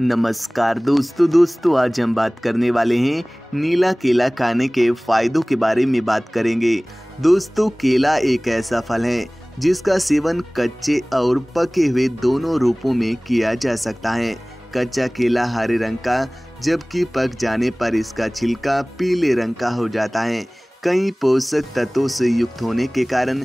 नमस्कार दोस्तों दोस्तों, आज हम बात करने वाले हैं नीला केला खाने के फायदों के बारे में बात करेंगे। दोस्तों, केला एक ऐसा फल है जिसका सेवन कच्चे और पके हुए दोनों रूपों में किया जा सकता है। कच्चा केला हरे रंग का, जबकि पक जाने पर इसका छिलका पीले रंग का हो जाता है। कई पोषक तत्वों से युक्त होने के कारण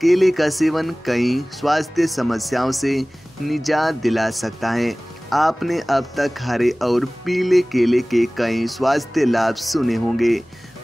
केले का सेवन कई स्वास्थ्य समस्याओं से निजात दिला सकता है। आपने अब तक हरे और पीले केले के कई स्वास्थ्य लाभ सुने होंगे,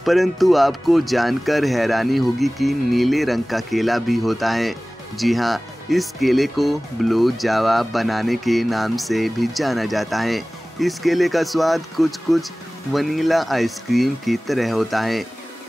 परंतु आपको जानकर हैरानी होगी कि नीले रंग का केला भी होता है। जी हाँ इस केले को ब्लू जावा बनाने के नाम से भी जाना जाता है। इस केले का स्वाद कुछ कुछ वनीला आइसक्रीम की तरह होता है।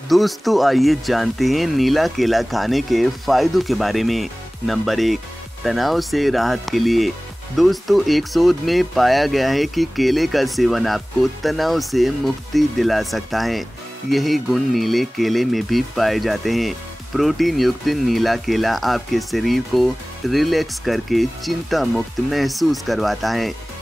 दोस्तों, आइए जानते हैं नीला केला खाने के फायदों के बारे में। नंबर एक, तनाव से राहत के लिए। दोस्तों, एक शोध में पाया गया है कि केले का सेवन आपको तनाव से मुक्ति दिला सकता है। यही गुण नीले केले में भी पाए जाते हैं। प्रोटीन युक्त नीला केला आपके शरीर को रिलैक्स करके चिंता मुक्त महसूस करवाता है।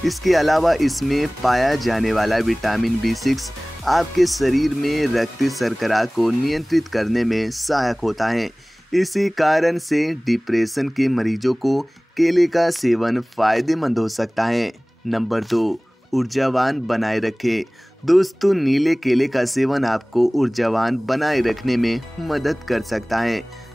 इसके अलावा इसमें पाया जाने वाला विटामिन बी सिक्स आपके शरीर में रक्त शर्करा को नियंत्रित करने में सहायक होता है। इसी कारण से डिप्रेशन के मरीजों को केले का सेवन फ़ायदेमंद हो सकता है। नंबर दो, ऊर्जावान बनाए रखे। दोस्तों, नीले केले का सेवन आपको ऊर्जावान बनाए रखने में मदद कर सकता है।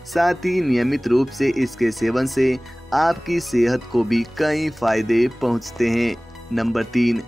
साथ ही नियमित रूप से इसके सेवन से आपकी सेहत को भी कई फ़ायदे पहुँचते हैं। नंबर तीन,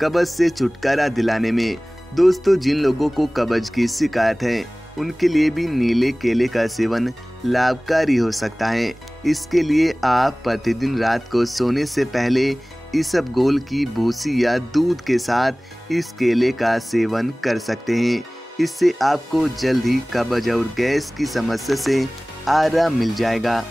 कब्ज से छुटकारा दिलाने में। दोस्तों, जिन लोगों को कब्ज की शिकायत है उनके लिए भी नीले केले का सेवन लाभकारी हो सकता है। इसके लिए आप प्रतिदिन रात को सोने से पहले इसब गोल की भूसी या दूध के साथ इस केले का सेवन कर सकते हैं। इससे आपको जल्द ही कब्ज और गैस की समस्या से आराम मिल जाएगा।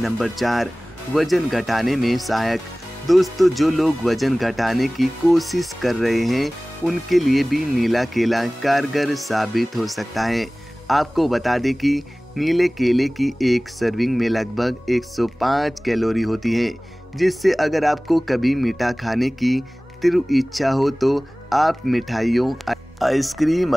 नंबर चार, वज़न घटाने में सहायक। दोस्तों, जो लोग वज़न घटाने की कोशिश कर रहे हैं, उनके लिए भी नीला केला कारगर साबित हो सकता है। आपको बता दें कि नीले केले की एक सर्विंग में लगभग 105 कैलोरी होती है, जिससे अगर आपको कभी मीठा खाने की तीव्र इच्छा हो तो आप मिठाइयों, आइसक्रीम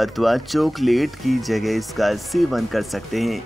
अथवा चॉकलेट की जगह इसका सेवन कर सकते हैं।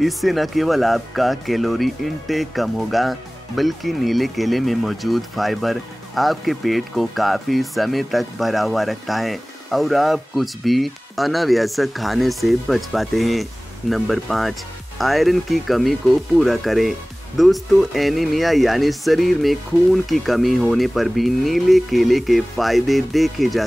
इससे न केवल आपका कैलोरी इनटेक कम होगा, बल्कि नीले केले में मौजूद फाइबर आपके पेट को काफ़ी समय तक भरा हुआ रखता है। और आप कुछ भी अनावश्यक खाने से बच पाते हैं। नंबर पाँच, आयरन की कमी को पूरा करें। दोस्तों, एनीमिया यानी शरीर में खून की कमी होने पर भी नीले केले के फ़ायदे देखे जा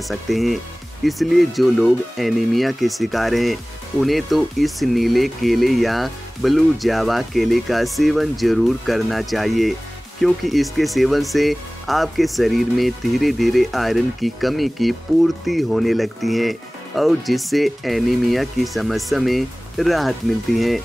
सकते हैं। इसलिए जो लोग एनीमिया के शिकार हैं, उन्हें तो इस नीले केले या ब्लू जावा केले का सेवन ज़रूर करना चाहिए, क्योंकि इसके सेवन से आपके शरीर में धीरे धीरे आयरन की कमी की पूर्ति होने लगती है और जिससे एनीमिया की समस्या में राहत मिलती है।